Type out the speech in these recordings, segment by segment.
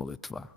молитва.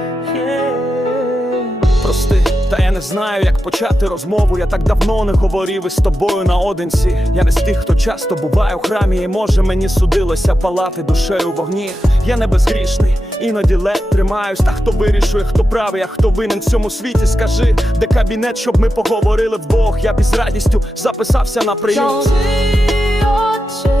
Не знаю, як почати розмову. Я так давно не говорив із тобою наодинці. Я не з тих, хто часто буває у храмі, і може мені судилося палати душею вогні. Я не безгрішний, іноді ледь тримаюсь. Та хто вирішує, хто правий, а хто винен в цьому світі, скажи, де кабінет, щоб ми поговорили вдвох. Я б із радістю записався на прийом. Отче,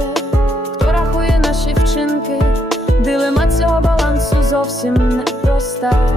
хто рахує наші вчинки? Дилема цього балансу зовсім непроста.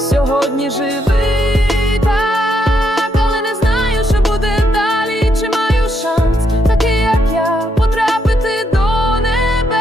Сьогодні живий так, але не знаю, що буде далі. Чи маю шанс, такий як я, потрапити до небес?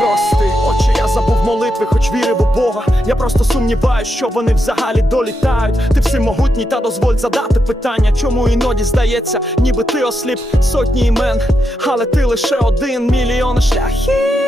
Прости, отче, я забув молитви, хоч вірив у Бога. Я просто сумніваюсь, що вони взагалі долітають. Ти всемогутній, та дозволь задати питання, чому іноді здається, ніби ти осліп сотні імен, але ти лише один мільйон шляхів.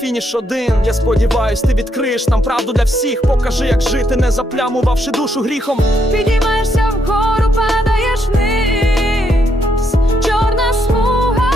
Фініш один, я сподіваюсь, ти відкриєш нам правду для всіх. Покажи, як жити, не заплямувавши душу гріхом. Підіймаєшся вгору, падаєш вниз. Чорна смуга,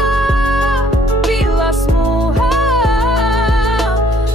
біла смуга.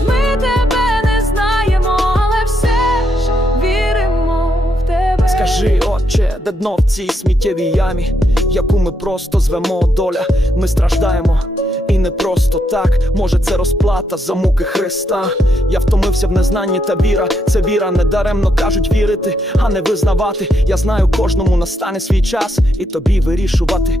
Ми тебе не знаємо, але все ж віримо в тебе. Скажи, отче, де дно в цій сміттєвій ямі, яку ми просто звемо доля. Ми страждаємо, і не просто так. Може, це розплата за муки Христа. Я втомився в незнанні та віра. Це віра не даремно кажуть вірити, а не визнавати. Я знаю, кожному настане свій час, і тобі вирішувати,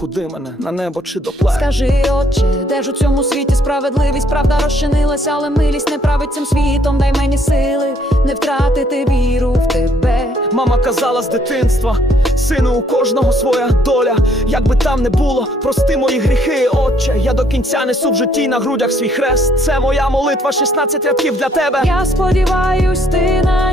куди мене на небо чи до плеч. Скажи, отче, де ж у цьому світі справедливість, правда розчинилася, але милість не править цим світом. Дай мені сили не втратити віру в тебе. Мама казала з дитинства, сину, у кожного своя доля. Як би там не було, прости мої гріхи, отче. Я до кінця несу в житті на грудях свій хрест. Це моя молитва, 16 рядків для тебе. Я сподіваюсь, ти на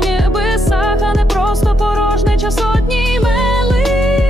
небесах, а не просто порожнеча сотні мели.